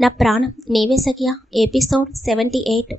నా ప్రాణం నీవే సఖియా. Episode seventy eight.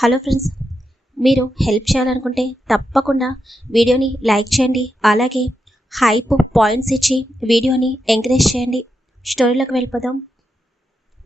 Hello friends మీరు హెల్ప్ చేయాలనుకుంటే తప్పకుండా వీడియోని లైక్ చేయండి అలాగే హైప్ పాయింట్స్ ఇచ్చి వీడియోని ఎంకరేజ్ చేయండి. స్టోరీలోకి వెళ్ళిపోదాం.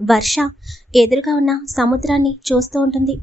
వర్ష ఎదురుగా ఉన్న సముద్రాన్ని చూస్తూ ఉంటుంది.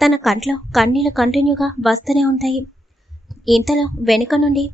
తన కంట్లో కన్నీళ్ళు కంటిన్యూగా వస్తూనే ఉంటాయి. ఇంతలో వెనుక నుండి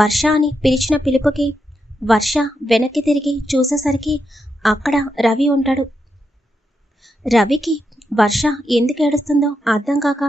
వర్ష అని పిలిచిన పిలుపుకి వర్ష వెనక్కి తిరిగి చూసేసరికి అక్కడ రవి ఉంటాడు. రవికి వర్ష ఎందుకు ఏడుస్తుందో అర్థం కాక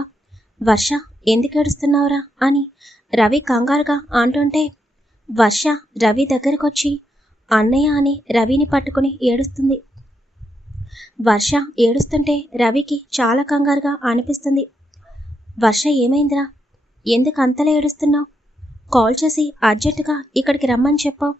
వర్ష ఎందుకు ఏడుస్తున్నావురా అని రవి కంగారుగా అంటుంటే వర్ష రవి దగ్గరకొచ్చి అన్నయ్య అని రవిని పట్టుకుని ఏడుస్తుంది. వర్ష ఏడుస్తుంటే రవికి చాలా కంగారుగా అనిపిస్తుంది. వర్ష ఏమైందిరా? ఎందుకు అంతలా ఏడుస్తున్నావు? కాల్ చేసి అర్జెంటుగా ఇక్కడికి రమ్మని చెప్పావు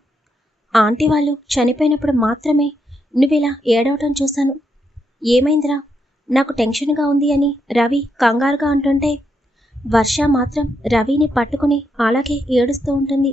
ఆంటీ వాళ్ళు చనిపోయినప్పుడు మాత్రమే నువ్వు ఇలా ఏడవటం చూశాను. ఏమైందిరా? నాకు టెన్షన్గా ఉంది అని రవి కంగారుగా అంటుంటే వర్ష మాత్రం రవిని పట్టుకుని అలాగే ఏడుస్తూ ఉంటుంది.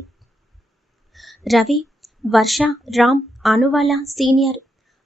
రవి వర్ష రామ్ అను వాళ్ళ సీనియర్.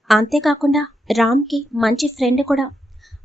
అంతేకాకుండా రామ్కి మంచి ఫ్రెండ్ కూడా.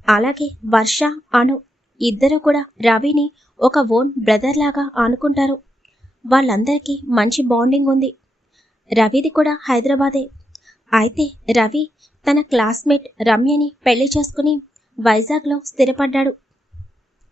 అలాగే వర్ష అను ఇద్దరు కూడా రవిని ఒక ఓన్ బ్రదర్ లాగా అనుకుంటారు. వాళ్ళందరికీ మంచి బాండింగ్ ఉంది. రవిది కూడా హైదరాబాదే. అయితే రవి తన క్లాస్మేట్ రమ్యని పెళ్ళి చేసుకుని వైజాగ్లో స్థిరపడ్డాడు.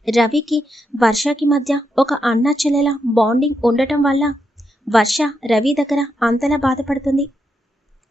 రవికి వర్షకి మధ్య ఒక అన్న చెల్లెల బాండింగ్ ఉండటం వల్ల వర్ష రవి దగ్గర అంతలా బాధపడుతుంది.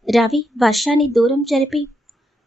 రవి వర్షాన్ని దూరం జరిపి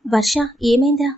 వర్ష ఏమైందిరా?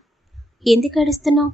ఎందుకు ఏడుస్తున్నావు?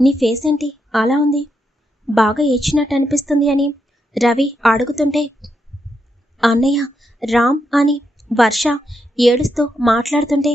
నీ ఫేస్ ఏంటి అలా ఉంది? బాగా ఏడ్చినట్టు అనిపిస్తుంది అని రవి అడుగుతుంటే అన్నయ్య రామ్ అని వర్ష ఏడుస్తూ మాట్లాడుతుంటే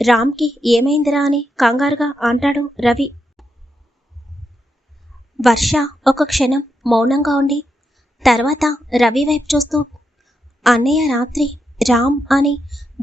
రామ్కి ఏమైందిరా అని కంగారుగా అంటాడు రవి. వర్ష ఒక క్షణం మౌనంగా ఉండి తర్వాత రవి వైపు చూస్తూ అన్నయ్య రాత్రి రామ్ అని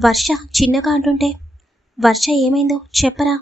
వర్ష చిన్నగా అంటుంటే వర్ష ఏమైందో చెప్పరా?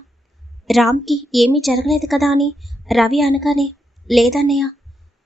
రామ్కి ఏమీ జరగలేదు కదా అని రవి అనగానే లేదన్నయ్య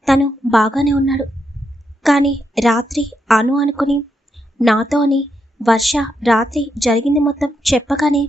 తను బాగానే ఉన్నాడు. కానీ రాత్రి అను అనుకుని నాతో అని వర్ష రాత్రి జరిగింది మొత్తం చెప్పగానే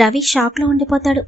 రవి షాక్లో ఉండిపోతాడు.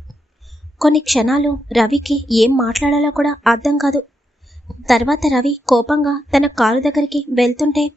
కొన్ని క్షణాలు రవికి ఏం మాట్లాడాలో కూడా అర్థం కాదు. తర్వాత రవి కోపంగా తన కారు దగ్గరికి వెళ్తుంటే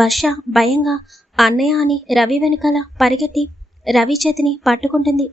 వర్ష భయంగా అన్నయ్య అని రవి వెనుకల పరిగెత్తి రవి చేతిని పట్టుకుంటుంది.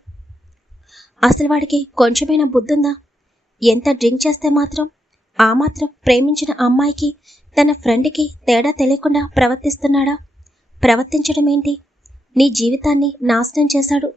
అసలు వాడికి కొంచెమైనా బుద్ధుందా? ఎంత డ్రింక్ చేస్తే మాత్రం ఆ మాత్రం ప్రేమించిన అమ్మాయికి తన ఫ్రెండ్కి తేడా తెలియకుండా ప్రవర్తిస్తున్నాడా? ప్రవర్తించడం ఏంటి నీ జీవితాన్ని నాశనం చేశాడు.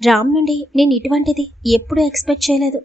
రామ్ నుండి నేను ఇటువంటిది ఎప్పుడూ ఎక్స్పెక్ట్ చేయలేదు.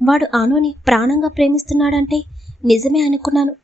వాడు అనుని ప్రాణంగా ప్రేమిస్తున్నాడంటే నిజమే అనుకున్నాను.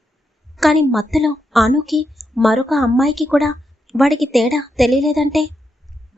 కానీ మత్తులో అనుకి మరొక అమ్మాయికి కూడా వాడికి తేడా తెలియలేదంటే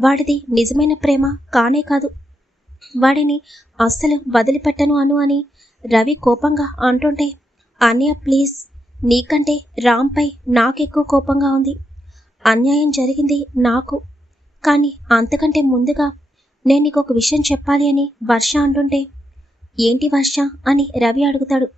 వాడిది నిజమైన ప్రేమ కానే కాదు. వాడిని అస్సలు వదిలిపెట్టను అను అని రవి కోపంగా అంటుంటే అన్య ప్లీజ్. నీకంటే రాంపై నాకెక్కువ కోపంగా ఉంది. అన్యాయం జరిగింది నాకు. కానీ అంతకంటే ముందుగా నేను నీకు ఒక విషయం చెప్పాలి అని వర్ష అంటుంటే ఏంటి వర్ష? అని రవి అడుగుతాడు.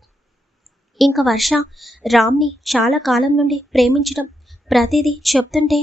ఇంకా వర్ష రామ్ని చాలా కాలం నుండి ప్రేమించడం ప్రతిదీ చెప్తుంటే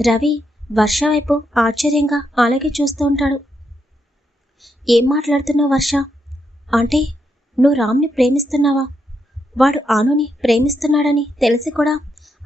రవి వర్ష వైపు ఆశ్చర్యంగా అలాగే చూస్తూ ఉంటాడు. ఏం మాట్లాడుతున్నావు వర్ష? అంటే నువ్వు రామ్ని ప్రేమిస్తున్నావా? వాడు ఆనుని ప్రేమిస్తున్నాడని తెలిసి కూడా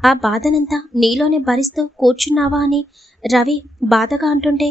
ఆ బాధనంతా నీలోనే భరిస్తూ కూర్చున్నావా అని రవి బాధగా అంటుంటే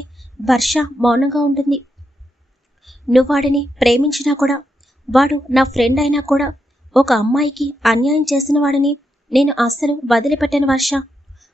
వర్ష మౌనంగా ఉంటుంది. నువ్వు వాడిని ప్రేమించినా కూడా వాడు నా ఫ్రెండ్ అయినా కూడా ఒక అమ్మాయికి అన్యాయం చేసిన వాడిని నేను అస్సలు వదిలిపెట్టను వర్ష.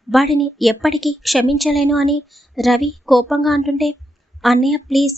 వాడిని ఎప్పటికీ క్షమించలేను అని రవి కోపంగా అంటుంటే అన్నయ్య ప్లీజ్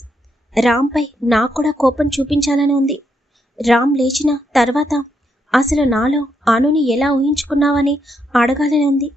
రామ్పై నాకు కూడా కోపం చూపించాలని ఉంది. రామ్ లేచిన తర్వాత అసలు నాలో అనుని ఎలా ఊహించుకున్నావని అడగాలని ఉంది.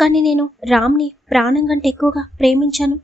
కానీ నేను రామ్ని ప్రాణం కంటే ఎక్కువగా ప్రేమించాను.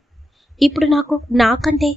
ఇప్పుడు నాకు నాకంటే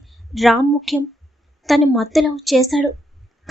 రామ్ ముఖ్యం. తను మత్తులో చేశాడు.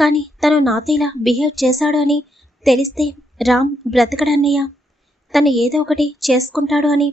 కానీ తను నాతో ఇలా బిహేవ్ చేశాడు అని తెలిస్తే రామ్ బ్రతకడన్నయ్య. తను ఏదో ఒకటి చేసుకుంటాడు అని.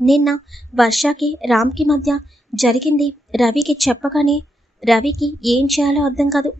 నిన్న వర్షకి రామ్కి మధ్య జరిగింది రవికి చెప్పగానే రవికి ఏం చేయాలో అర్థం కాదు.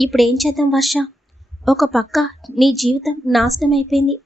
ఇప్పుడు ఏం చేద్దాం వర్ష? ఒక పక్క నీ జీవితం నాశనం అయిపోయింది.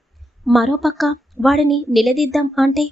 మరో పక్క వాడిని నిలదీద్దాం అంటే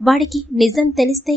వాడికి నిజం తెలిస్తే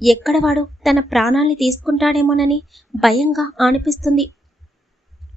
ఎక్కడ వాడు తన ప్రాణాల్ని తీసుకుంటాడేమోనని భయంగా అనిపిస్తుంది.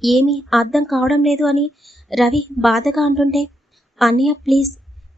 ఏమీ అర్థం కావడం లేదు అని రవి బాధగా అంటుంటే అన్నయ్య ప్లీజ్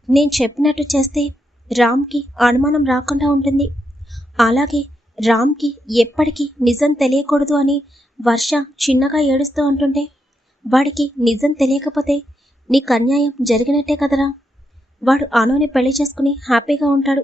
నేను చెప్పినట్టు చేస్తే రామ్కి అనుమానం రాకుండా ఉంటుంది. అలాగే రామ్కి ఎప్పటికీ నిజం తెలియకూడదు అని వర్ష చిన్నగా ఏడుస్తూ అంటుంటే వాడికి నిజం తెలియకపోతే నీకు అన్యాయం జరిగినట్టే కదరా? వాడు అనుని పెళ్ళి చేసుకుని హ్యాపీగా ఉంటాడు.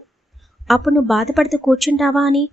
అప్పుడు నువ్వు బాధపడుతూ కూర్చుంటావా అని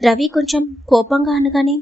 రవి కొంచెం కోపంగా అనగానే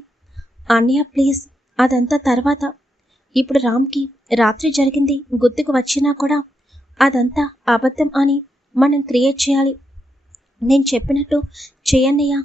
అన్నయ్య ప్లీజ్ అదంతా తర్వాత. ఇప్పుడు రామ్కి రాత్రి జరిగింది గుర్తుకు వచ్చినా కూడా అదంతా అబద్ధం అని మనం క్రియేట్ చేయాలి. నేను చెప్పినట్టు చేయన్నయ్య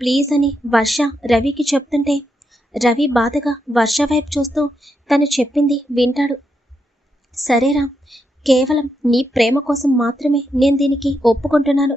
ప్లీజ్ అని వర్ష రవికి చెప్తుంటే రవి బాధగా వర్ష వైపు చూస్తూ తను చెప్పింది వింటాడు. సరేరా కేవలం నీ ప్రేమ కోసం మాత్రమే నేను దీనికి ఒప్పుకుంటున్నాను.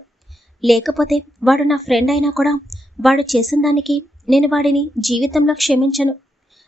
లేకపోతే వాడు నా ఫ్రెండ్ అయినా కూడా వాడు చేసిన దానికి నేను వాడిని జీవితంలో క్షమించను.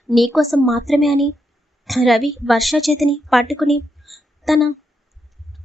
నీకోసం మాత్రమే అని రవి వర్ష చేతిని పట్టుకుని తన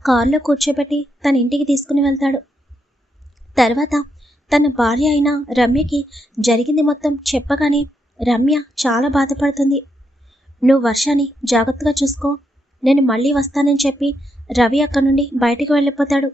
కారులో కూర్చోబెట్టి తన ఇంటికి తీసుకుని వెళ్తాడు. తర్వాత తన భార్య అయిన రమ్యకి జరిగింది మొత్తం చెప్పగానే రమ్య చాలా బాధపడుతుంది. నువ్వు వర్షాన్ని జాగ్రత్తగా చూసుకో. నేను మళ్ళీ వస్తానని చెప్పి రవి అక్కడి నుండి బయటికి వెళ్ళిపోతాడు.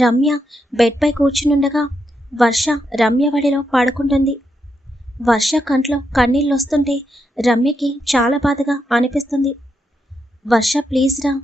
రమ్య బెడ్పై కూర్చునుండగా వర్ష రమ్య వడిలో పడుకుంటుంది. వర్ష కంట్లో కన్నీళ్ళు వస్తుంటే రమ్యకి చాలా బాధగా అనిపిస్తుంది. వర్ష ప్లీజ్ రా.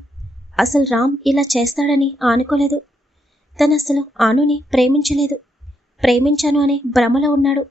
అసలు రామ్ ఇలా చేస్తాడని అనుకోలేదు తను అసలు అనుని ప్రేమించలేదు. ప్రేమించాను అనే భ్రమలో ఉన్నాడు.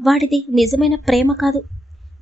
వాడిది నిజమైన ప్రేమ కాదు.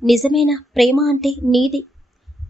నిజమైన ప్రేమ అంటే నీది.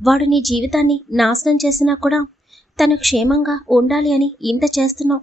వాడు నీ జీవితాన్ని నాశనం చేసినా కూడా తను క్షేమంగా ఉండాలి అని ఇంత చేస్తున్నావు.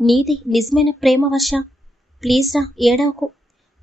నీది నిజమైన ప్రేమ వర్ష ప్లీజ్ రా ఏడవకు.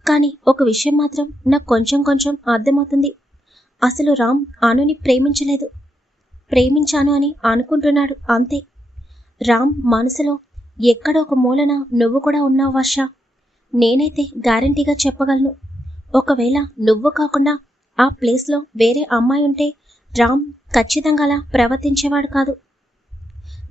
కానీ ఒక విషయం మాత్రం నాకు కొంచెం కొంచెం అర్థమవుతుంది. అసలు రామ్ అనుని ప్రేమించలేదు. ప్రేమించాను అని అనుకుంటున్నాడు అంతే. రామ్ మనసులో ఎక్కడో ఒక మూలన నువ్వు కూడా ఉన్నావు వర్ష నేనైతే గ్యారంటీగా చెప్పగలను. ఒకవేళ నువ్వు కాకుండా ఆ ప్లేస్లో వేరే అమ్మాయి ఉంటే రామ్ ఖచ్చితంగా అలా ప్రవర్తించేవాడు కాదు.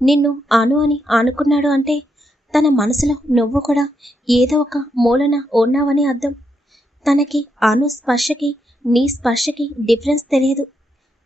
నిన్ను ఆను అని అనుకున్నాడు అంటే తన మనసులో నువ్వు కూడా ఏదో ఒక మూలన ఉన్నావని అర్థం. తనకి అను స్పర్శకి నీ స్పర్శకి డిఫరెన్స్ తెలియదు.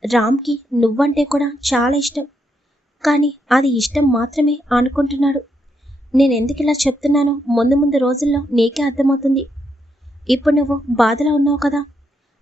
రామ్కి నువ్వంటే కూడా చాలా ఇష్టం. కానీ అది ఇష్టం మాత్రమే అనుకుంటున్నాడు. నేను ఎందుకు ఇలా చెప్తున్నానో ముందు ముందు రోజుల్లో నీకే అర్థమవుతుంది. ఇప్పుడు నువ్వు బాధలో ఉన్నావు కదా.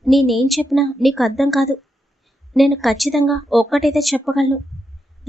నేనేం చెప్పినా నీకు అర్థం కాదు. నేను ఖచ్చితంగా ఒక్కటైతే చెప్పగలను.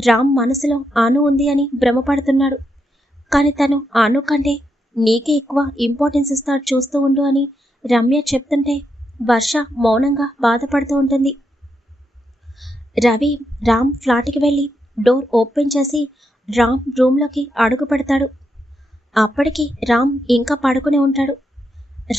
రామ్ మనసులో అను ఉంది అని భ్రమపడుతున్నాడు. కానీ తను అను కంటే నీకే ఎక్కువ ఇంపార్టెన్స్ ఇస్తాడు చూస్తూ ఉండు అని రమ్య చెప్తుంటే వర్ష మౌనంగా బాధపడుతూ ఉంటుంది. రవి రామ్ ఫ్లాట్కి వెళ్ళి డోర్ ఓపెన్ చేసి రామ్ రూమ్లోకి అడుగు పెడతాడు. అప్పటికి రామ్ ఇంకా పడుకునే ఉంటాడు.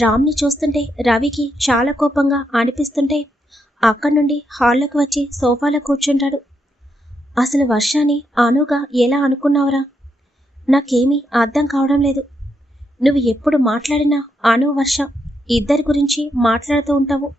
రామ్ని చూస్తుంటే రవికి చాలా కోపంగా అనిపిస్తుంటే అక్కడి నుండి హాల్లోకి వచ్చి సోఫాలో కూర్చుంటాడు. అసలు వర్షాన్ని అనుగా ఎలా అనుకున్నావురా? నాకేమీ అర్థం కావడం లేదు. నువ్వు ఎప్పుడు మాట్లాడినా అను వర్ష ఇద్దరి గురించి మాట్లాడుతూ ఉంటావు.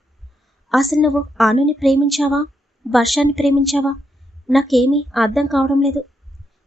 అసలు నువ్వు అనుని ప్రేమించావా? వర్షాన్ని ప్రేమించావా? నాకేమీ అర్థం కావడం లేదు.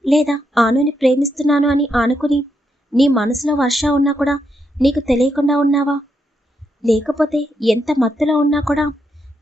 లేదా ఆనుని ప్రేమిస్తున్నాను అని అనుకుని నీ మనసులో వర్ష ఉన్నా కూడా నీకు తెలియకుండా ఉన్నావా? లేకపోతే ఎంత మత్తులో ఉన్నా కూడా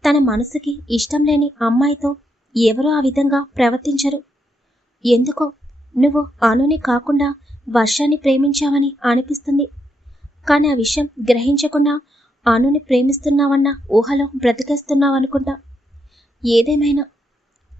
తన మనసుకి ఇష్టం లేని అమ్మాయితో ఎవరో ఆ విధంగా ప్రవర్తించరు. ఎందుకో నువ్వు ఆనుని కాకుండా వర్షాన్ని ప్రేమించావని అనిపిస్తుంది. కానీ ఆ విషయం గ్రహించకుండా అనుని ప్రేమిస్తున్నావన్న ఊహలో బ్రతికేస్తున్నావనుకుంటా. ఏదేమైనా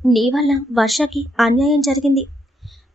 నీ వల్ల వర్షకి అన్యాయం జరిగింది.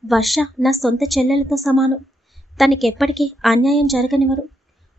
వర్ష నా సొంత చెల్లెలతో సమానం. తనకెప్పటికీ అన్యాయం జరగనివ్వరు.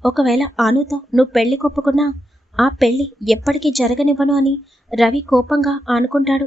ఒకవేళ అనుతో నువ్వు పెళ్ళి కొప్పుకున్నా ఆ పెళ్ళి ఎప్పటికీ జరగనివ్వను అని రవి కోపంగా అనుకుంటాడు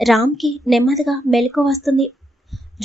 రామ్కి నెమ్మదిగా మెలకు వస్తుంది.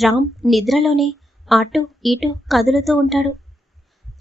రామ్ నిద్రలోనే అటు ఇటు కదులుతూ ఉంటాడు.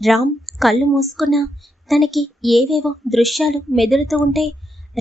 రామ్ కళ్ళు మూసుకున్నా తనకి ఏవేవో దృశ్యాలు మెదులుతూ ఉంటే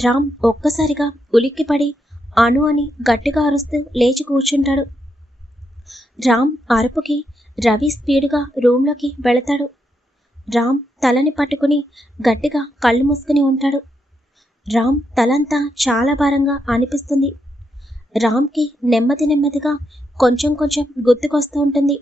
రామ్ ఒక్కసారిగా ఉలిక్కిపడి అను అని గట్టిగా అరుస్తూ లేచి కూర్చుంటాడు. రామ్ అరుపుకి రవి స్పీడ్గా రూమ్లోకి వెళతాడు. రామ్ తలని పట్టుకుని గట్టిగా కళ్ళు మూసుకుని ఉంటాడు. రామ్ తలంతా చాలా భారంగా అనిపిస్తుంది. రామ్కి నెమ్మది నెమ్మదిగా కొంచెం కొంచెం గుర్తుకొస్తూ ఉంటుంది.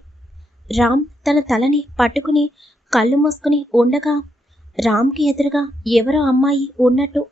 రామ్ తన తలని పట్టుకుని కళ్ళు మూసుకుని ఉండగా రామ్కి ఎదురుగా ఎవరో అమ్మాయి ఉన్నట్టు.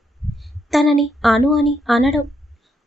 తనని అను అని అనడం.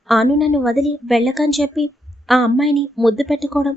అను నన్ను వదిలి వెళ్ళకని చెప్పి ఆ అమ్మాయిని ముద్దు పెట్టుకోవడం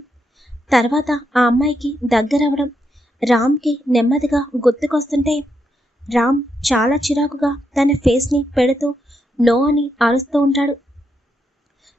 తర్వాత ఆ అమ్మాయికి దగ్గరవడం రామ్కి నెమ్మదిగా గుర్తుకొస్తుంటే రామ్ చాలా చిరాకుగా తన ఫేస్ని పెడుతూ నో అని అరుస్తూ ఉంటాడు.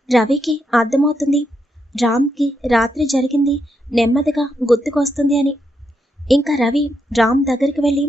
రవికి అర్థమవుతుంది రామ్కి రాత్రి జరిగింది నెమ్మదిగా గుర్తుకొస్తుంది అని. ఇంకా రవి రామ్ దగ్గరికి వెళ్ళి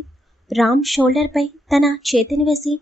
రామ్ షోల్డర్పై తన చేతిని వేసి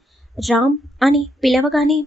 రామ్ అని పిలవగానే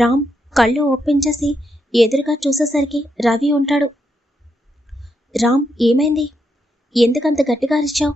రామ్ కళ్ళు ఓపెన్ చేసి ఎదురుగా చూసేసరికి రవి ఉంటాడు. రామ్ ఏమైంది? ఎందుకంత గట్టిగా అరిచావు?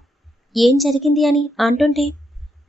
ఏం జరిగింది అని అంటుంటే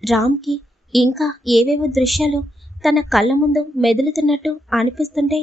రామ్కి ఇంకా ఏవేవో దృశ్యాలు తన కళ్ళ ముందు మెదులుతున్నట్టు అనిపిస్తుంటే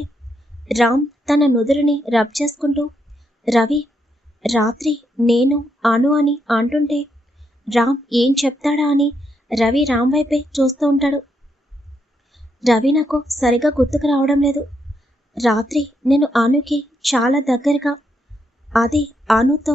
రామ్ తన నుదురుని రబ్ చేసుకుంటూ రవి రాత్రి నేను అను అని అంటుంటే రామ్ ఏం చెప్తాడా అని రవి రామ్ వైపే చూస్తూ ఉంటాడు. రవి నాకు సరిగా గుర్తుకు రావడం లేదు. రాత్రి నేను ఆనుకి చాలా దగ్గరగా అది ఆనుతో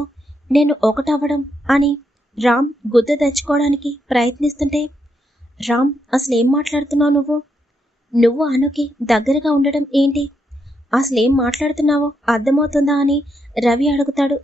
నేను ఒకటవ్వడం అని రామ్ గుర్తు తెచ్చుకోవడానికి ప్రయత్నిస్తుంటే రామ్ అసలు ఏం మాట్లాడుతున్నావు నువ్వు? నువ్వు అనుకి దగ్గరగా ఉండడం ఏంటి? అసలు ఏం మాట్లాడుతున్నావో అర్థమవుతుందా అని రవి అడుగుతాడు.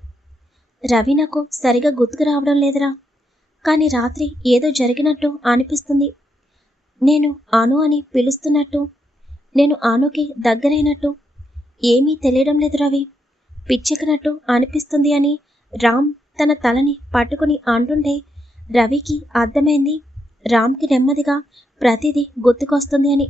రవి నాకు సరిగా గుర్తుకు రావడం లేదురా కానీ రాత్రి ఏదో జరిగినట్టు అనిపిస్తుంది. నేను అను అని పిలుస్తున్నట్టు నేను ఆనుకి దగ్గరైనట్టు? ఏమీ తెలియడం లేదు రవి. పిచ్చెక్కినట్టు అనిపిస్తుంది అని రామ్ తన తలని పట్టుకుని అంటుంటే రవికి అర్థమైంది. రామ్కి నెమ్మదిగా ప్రతిదీ గుర్తుకొస్తుంది అని.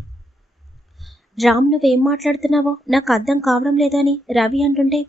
రామ్ నువ్వేం మాట్లాడుతున్నావో నాకు అర్థం కావడం లేదని రవి అంటుంటే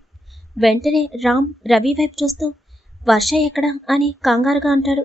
వెంటనే రామ్ రవి వైపు చూస్తూ వర్ష ఎక్కడ అని కంగారుగా అంటాడు.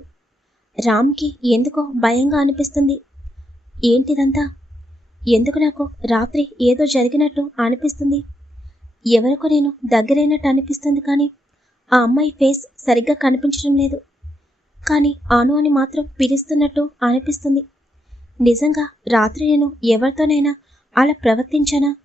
రామ్కి ఎందుకో భయంగా అనిపిస్తుంది. ఏంటిదంతా? ఎందుకు నాకు రాత్రి ఏదో జరిగినట్టు అనిపిస్తుంది? ఎవరికో నేను దగ్గరైనట్టు అనిపిస్తుంది కానీ ఆ అమ్మాయి ఫేస్ సరిగ్గా కనిపించడం లేదు. కానీ ఆను అని మాత్రం పిలుస్తున్నట్టు అనిపిస్తుంది. నిజంగా రాత్రి నేను ఎవరితోనైనా అలా ప్రవర్తించానా?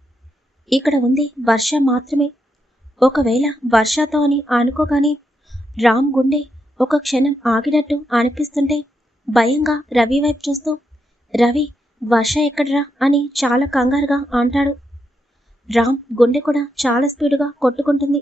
ఇక్కడ ఉంది వర్ష మాత్రమే. ఒకవేళ వర్షతో అని అనుకోగానే రామ్ గుండె ఒక క్షణం ఆగినట్టు అనిపిస్తుంటే భయంగా రవి వైపు చూస్తూ రవి వర్ష ఎక్కడ్రా అని చాలా కంగారుగా అంటాడు. రామ్ గుండె కూడా చాలా స్పీడుగా కొట్టుకుంటుంది.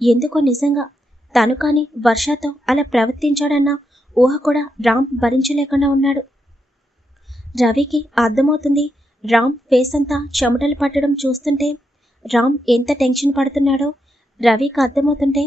ఎందుకో నిజంగా తను కానీ వర్షతో అలా ప్రవర్తించాడన్న ఊహ కూడా రామ్ భరించలేకుండా ఉన్నాడు. రవికి అర్థమవుతుంది రామ్ ఫేస్ అంతా చెమటలు పట్టడం చూస్తుంటే రామ్ ఎంత టెన్షన్ పడుతున్నాడో రవికి అర్థమవుతుంటే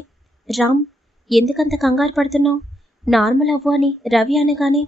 రామ్ ఎందుకంత కంగారు పడుతున్నావు? నార్మల్ అవ్వు అని రవి అనగానే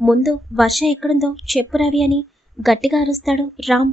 ముందు వర్ష ఎక్కడుందో చెప్పు రవి అని గట్టిగా అరుస్తాడు రామ్.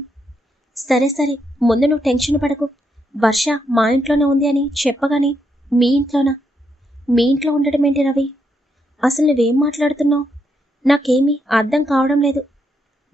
సరే సరే ముందు నువ్వు టెన్షన్ పడకు. వర్ష మా ఇంట్లోనే ఉంది అని చెప్పగానే మీ ఇంట్లోనా? మీ ఇంట్లో ఉండడం ఏంటి రవి? అసలు నువ్వేం మాట్లాడుతున్నావు? నాకేమీ అర్థం కావడం లేదు.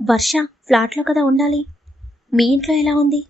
వర్ష ఫ్లాట్లో కదా ఉండాలి. మీ ఇంట్లో ఎలా ఉంది?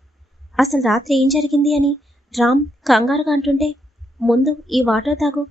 అసలు రాత్రి ఏం జరిగింది అని రామ్ కంగారుగా అంటుంటే ముందు ఈ వాటర్ తాగు.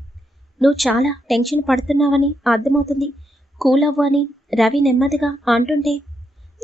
నువ్వు చాలా టెన్షన్ పడుతున్నావని అర్థమవుతుంది. కూల్ అని రవి నెమ్మదిగా అంటుంటే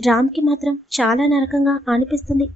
రామ్కి మాత్రం చాలా నరకంగా అనిపిస్తుంది.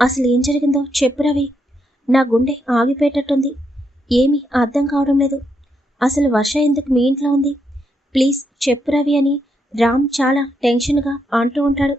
అసలు ఏం జరిగిందో చెప్పు రవి. నా గుండె ఆగిపోయేటట్టుంది. ఏమీ అర్థం కావడం లేదు. అసలు వర్ష ఎందుకు మీ ఇంట్లో ఉంది? ప్లీజ్ చెప్పు రవి అని రామ్ చాలా టెన్షన్గా అంటూ ఉంటాడు.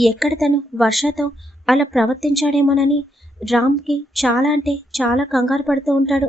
ఎక్కడ తను వర్షతో అలా ప్రవర్తించాడేమోనని రామ్కి చాలా అంటే చాలా కంగారు పడుతూ ఉంటాడు.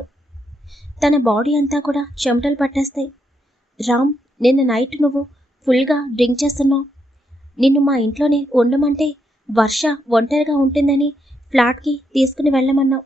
తన బాడీ అంతా కూడా చెమటలు పట్టేస్తాయి. రామ్ నిన్న నైట్ నువ్వు ఫుల్గా డ్రింక్ చేస్తున్నావు. నిన్ను మా ఇంట్లోనే ఉండమంటే వర్ష ఒంటరిగా ఉంటుందని ఫ్లాట్కి తీసుకుని వెళ్ళమన్నావు.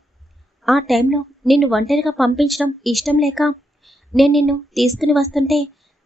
ఆ టైంలో నిన్ను ఒంటరిగా పంపించడం ఇష్టం లేక నేను నిన్ను తీసుకుని వస్తుంటే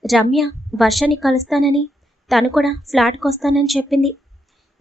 రమ్య వర్షని కలుస్తానని తను కూడా ఫ్లాట్కి వస్తానని చెప్పింది.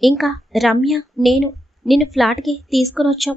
ఇంకా రమ్య నేను నిన్ను ఫ్లాట్కి తీసుకుని వచ్చాం.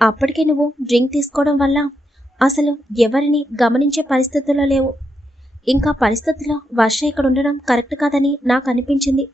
అప్పటికే నువ్వు డ్రింక్ తీసుకోవడం వల్ల అసలు ఎవరిని గమనించే పరిస్థితుల్లో లేవు. ఇంకా పరిస్థితుల్లో వర్ష ఇక్కడ ఉండడం కరెక్ట్ కాదని నాకు అనిపించింది.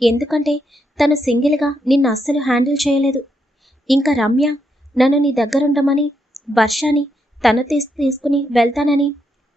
ఎందుకంటే తను సింగిల్గా నిన్ను అస్సలు హ్యాండిల్ చేయలేదు. ఇంకా రమ్య నన్ను నీ దగ్గరుండమని వర్షాని తను తీసి తీసుకుని వెళ్తానని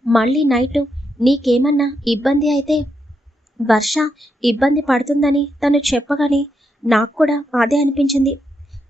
మళ్ళీ నైట్ నీకేమన్నా ఇబ్బంది అయితే వర్ష ఇబ్బంది పడుతుందని తను చెప్పగానే నాకు కూడా అదే అనిపించింది.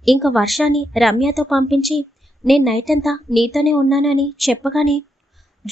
ఇంకా వర్షాన్ని రమ్యతో పంపించి నేను నైట్ అంతా నీతోనే ఉన్నానని చెప్పగానే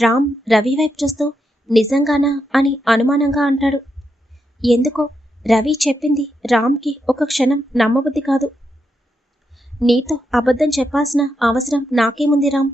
రామ్ రవి వైపు చూస్తూ నిజంగానా? అని అనుమానంగా అంటాడు. ఎందుకో? రవి చెప్పింది రామ్కి ఒక క్షణం నమ్మబుద్ధి కాదు. నీతో అబద్ధం చెప్పాల్సిన అవసరం నాకేముంది రామ్?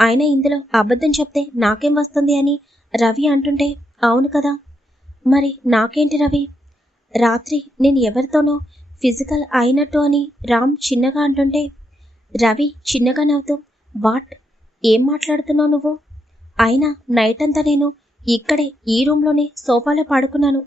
ఆయన ఇందులో అబద్ధం చెప్తే నాకేం వస్తుంది అని రవి అంటుంటే అవును కదా. మరి నాకేంటి రవి? రాత్రి నేను ఎవరితోనో ఫిజికల్ అయినట్టు అని రామ్ చిన్నగా అంటుంటే రవి చిన్నగా నవ్వుతూ వాట్? ఏం మాట్లాడుతున్నావు నువ్వు? అయినా నైట్ అంతా నేను ఇక్కడే ఈ రూమ్లోనే సోఫాలో పడుకున్నాను.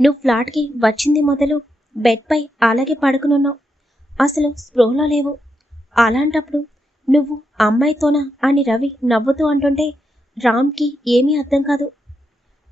నువ్వు ఫ్లాట్కి వచ్చింది మొదలు బెడ్పై అలాగే పడుకునున్నావు. అసలు స్పృహలో లేవు. అలాంటప్పుడు నువ్వు అమ్మాయితోనా అని రవి నవ్వుతూ అంటుంటే రామ్కి ఏమీ అర్థం కాదు.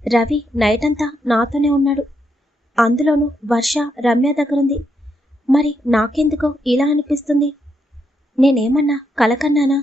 రవి నైట్ అంతా నాతోనే ఉన్నాడు. అందులోనూ వర్ష రమ్య దగ్గరుంది. మరి నాకెందుకో ఇలా అనిపిస్తుంది? నేనేమన్నా కలకన్నానా?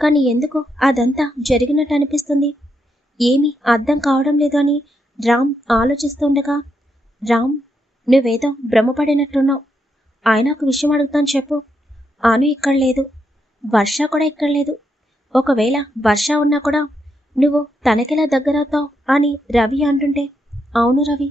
కానీ ఎందుకో అదంతా జరిగినట్టు అనిపిస్తుంది. ఏమీ అర్థం కావడం లేదు అని రామ్ ఆలోచిస్తుండగా రామ్ నువ్వేదో భ్రమపడినట్టున్నావు. ఆయన ఒక విషయం అడుగుతాను చెప్పు. అను ఇక్కడ లేదు. వర్ష కూడా ఇక్కడ లేదు. ఒకవేళ వర్ష ఉన్నా కూడా నువ్వు తనకెలా దగ్గరవుతావు అని రవి అంటుంటే అవును రవి.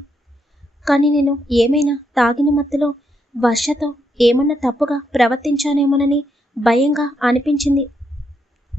కానీ నేను ఏమైనా తాగిన మత్తులో వర్షతో ఏమన్నా తప్పుగా ప్రవర్తించానేమోనని భయంగా అనిపించింది.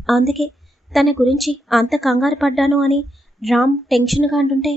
అందుకే తన గురించి అంత కంగారు పడ్డాను అని రామ్ టెన్షన్గా అంటుంటే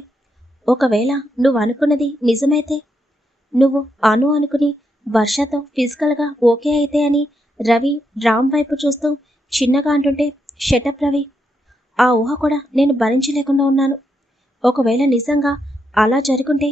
ఒకవేళ నువ్వు అనుకున్నది నిజమైతే నువ్వు అను అనుకుని వర్షతో ఫిజికల్గా ఓకే అయితే అని రవి రామ్ వైపు చూస్తూ చిన్నగా అంటుంటే షటప్ రవి ఆ ఊహ కూడా నేను భరించలేకుండా ఉన్నాను. ఒకవేళ నిజంగా అలా జరుగుంటే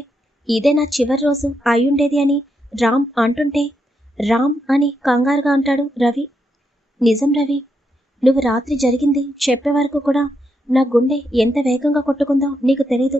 ఇదే నా చివరి రోజు అయ్యుండేది అని రామ్ అంటుంటే రామ్ అని కంగారుగా అంటాడు రవి. నిజం రవి నువ్వు రాత్రి జరిగింది చెప్పే వరకు కూడా నా గుండె ఎంత వేగంగా కొట్టుకుందో నీకు తెలీదు.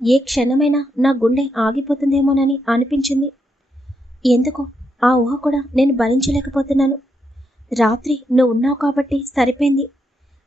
ఏ క్షణమైనా నా గుండె ఆగిపోతుందేమోనని అనిపించింది. ఎందుకో ఆ ఊహ కూడా నేను భరించలేకపోతున్నాను. రాత్రి నువ్వు ఉన్నావు కాబట్టి సరిపోయింది.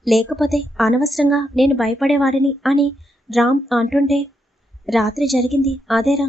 లేకపోతే అనవసరంగా నేను భయపడేవాడిని అని రామ్ అంటుంటే రాత్రి జరిగింది అదేరా.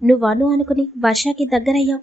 నువ్వను అనుకుని వర్షాకి దగ్గరయ్యావు.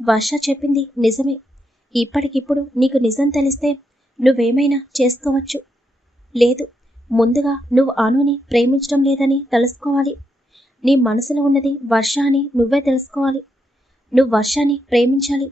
వర్ష చెప్పింది నిజమే. ఇప్పటికిప్పుడు నీకు నిజం తెలిస్తే నువ్వేమైనా చేసుకోవచ్చు. లేదు ముందుగా నువ్వు అనుని ప్రేమించడం లేదని తెలుసుకోవాలి. నీ మనసులో ఉన్నది వర్ష అని నువ్వే తెలుసుకోవాలి. నువ్వు వర్షాన్ని ప్రేమించాలి.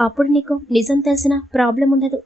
అప్పుడు నీకు నిజం తెలిసిన ప్రాబ్లం ఉండదు.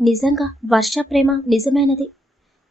నిజంగా వర్ష ప్రేమ నిజమైనది.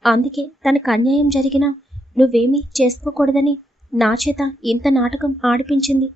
అందుకే తనకు అన్యాయం జరిగినా నువ్వేమీ చేసుకోకూడదని నా చేత ఇంత నాటకం ఆడిపించింది.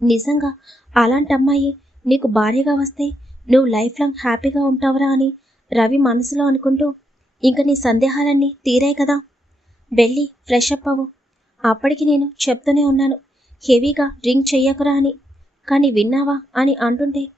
నిజంగా అలాంటి అమ్మాయి నీకు భార్యగా వస్తే నువ్వు లైఫ్ లాంగ్ హ్యాపీగా ఉంటావురా అని రవి మనసులో అనుకుంటూ ఇంక నీ సందేహాలన్నీ తీరాయి కదా. వెళ్ళి ఫ్రెష్ అప్ అవ్వు. అప్పటికి నేను చెప్తూనే ఉన్నాను. హెవీగా డ్రింక్ చెయ్యకురా అని. కానీ విన్నావా? అని అంటుంటే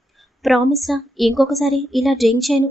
ప్రామిస్ రా ఇంకొకసారి ఇలా డ్రింక్ చేయను.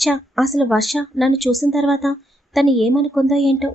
చా అసలు వర్ష నన్ను చూసిన తర్వాత తను ఏమనుకుందో ఏంటో.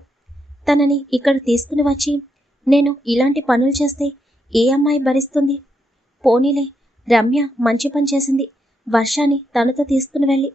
తనని ఇక్కడ తీసుకుని వచ్చి నేను ఇలాంటి పనులు చేస్తే ఏ అమ్మాయి భరిస్తుంది? పోనీలే రమ్య మంచి పని చేసింది. వర్షాన్ని తనతో తీసుకుని వెళ్ళి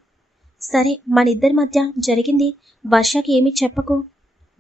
సరే మన ఇద్దరి మధ్య జరిగింది. వర్షకి ఏమీ చెప్పకు.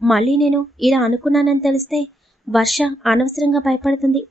మళ్ళీ నేను ఇలా అనుకున్నానని తెలిస్తే వర్ష అనవసరంగా భయపడుతుంది.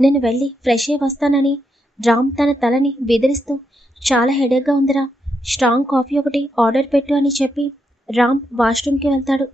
నేను వెళ్ళి ఫ్రెష్ అయ్యి వస్తానని రామ్ తన తలని బెదిరిస్తూ చాలా హెడేక్గా ఉందిరా. స్ట్రాంగ్ కాఫీ ఒకటి ఆర్డర్ పెట్టు అని చెప్పి రామ్ వాష్రూమ్కి వెళ్తాడు.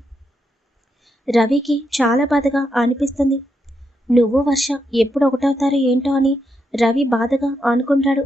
రవికి చాలా బాధగా అనిపిస్తుంది. నువ్వు వర్ష ఎప్పుడు ఒకటవుతారో ఏంటో అని రవి బాధగా అనుకుంటాడు.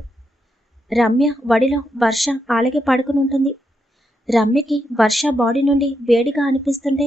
రమ్య వడిలో వర్ష అలాగే పడుకుని ఉంటుంది. రమ్యకి వర్ష బాడీ నుండి వేడిగా అనిపిస్తుంటే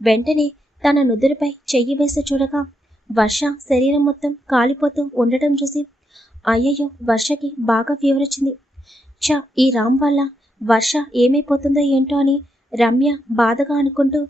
వెంటనే తన నుదురుపై చెయ్యి వేసి చూడగా వర్ష శరీరం మొత్తం కాలిపోతూ ఉండటం చూసి అయ్యయ్యో వర్షకి బాగా ఫీవర్ వచ్చింది. చ ఈ రామ్ వల్ల వర్ష ఏమైపోతుందో ఏంటో అని రమ్య బాధగా అనుకుంటూ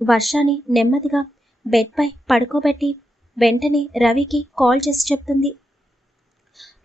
వర్షాన్ని నెమ్మదిగా బెడ్పై పడుకోబెట్టి వెంటనే రవికి కాల్ చేసి చెప్తుంది.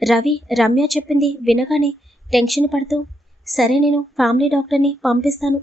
రవి రమ్య చెప్పింది వినగానే టెన్షన్ పడుతూ సరే నేను ఫ్యామిలీ డాక్టర్ని పంపిస్తాను.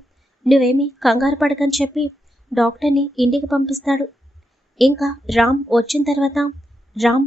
నువ్వేమీ కంగారు పడకని చెప్పి డాక్టర్ని ఇంటికి పంపిస్తాడు. ఇంకా రామ్ వచ్చిన తర్వాత రామ్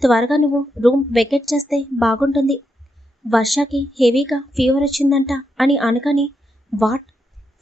త్వరగా నువ్వు రూమ్ వెకెట్ చేస్తే బాగుంటుంది. వర్షకి హెవీగా ఫీవర్ వచ్చిందంట అని అనగానే వాట్?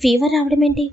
ఫీవర్ రావడమేంటి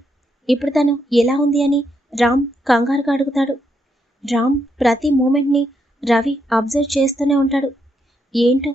ఇప్పుడు తను ఎలా ఉంది అని రామ్ కంగారుగా అడుగుతాడు. రామ్ ప్రతి మూమెంట్ని రవి అబ్జర్వ్ చేస్తూనే ఉంటాడు. ఏంటో?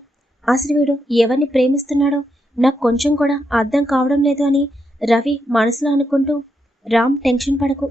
అసలు వీడు ఎవరిని ప్రేమిస్తున్నాడో? నాకు కొంచెం కూడా అర్థం కావడం లేదు అని రవి మనసులో అనుకుంటూ రామ్ టెన్షన్ పడకు.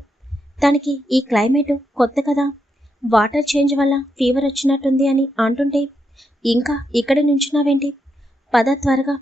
తనకి ఈ క్లైమేట్ కొత్త కదా. వాటర్ చేంజ్ వల్ల ఫీవర్ వచ్చినట్టుంది అని అంటుంటే ఇంకా ఇక్కడ నుంచున్నావేంటి? పద త్వరగా.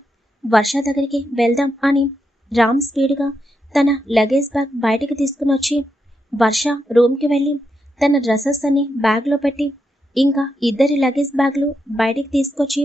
వర్ష దగ్గరికి వెళ్దాం అని రామ్ స్పీడ్గా తన లగేజ్ బ్యాగ్ బయటికి తీసుకుని వచ్చి వర్ష రూమ్కి వెళ్ళి తన డ్రెస్సెస్ అన్ని బ్యాగ్లో పెట్టి ఇంకా ఇద్దరి లగేజ్ బ్యాగ్లు బయటికి తీసుకొచ్చి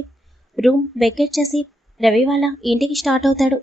రూమ్ వెకేట్ చేసి రవి వాళ్ళ ఇంటికి స్టార్ట్ అవుతాడు.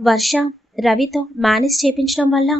వర్ష రవితో మేనేజ్ చేపించడం వల్ల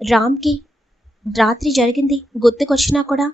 రామ్కి రాత్రి జరిగింది గుర్తుకొచ్చినా కూడా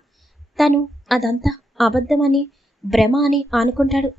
తను అదంతా అబద్ధమని భ్రమ అని అనుకుంటాడు.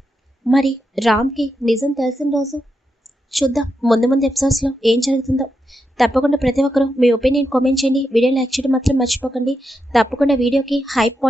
మరి రామ్కి నిజం తెలిసిన రోజు చూద్దాం. ముందు ముందు ఎపిసోడ్స్లో ఏం జరుగుతుందో. తప్పకుండా ప్రతి ఒక్కరూ మీ ఒపీనియన్ కామెంట్ చేయండి. వీడియో లైక్ చేయడం మాత్రం మర్చిపోకండి. తప్పకుండా వీడియోకి హైప్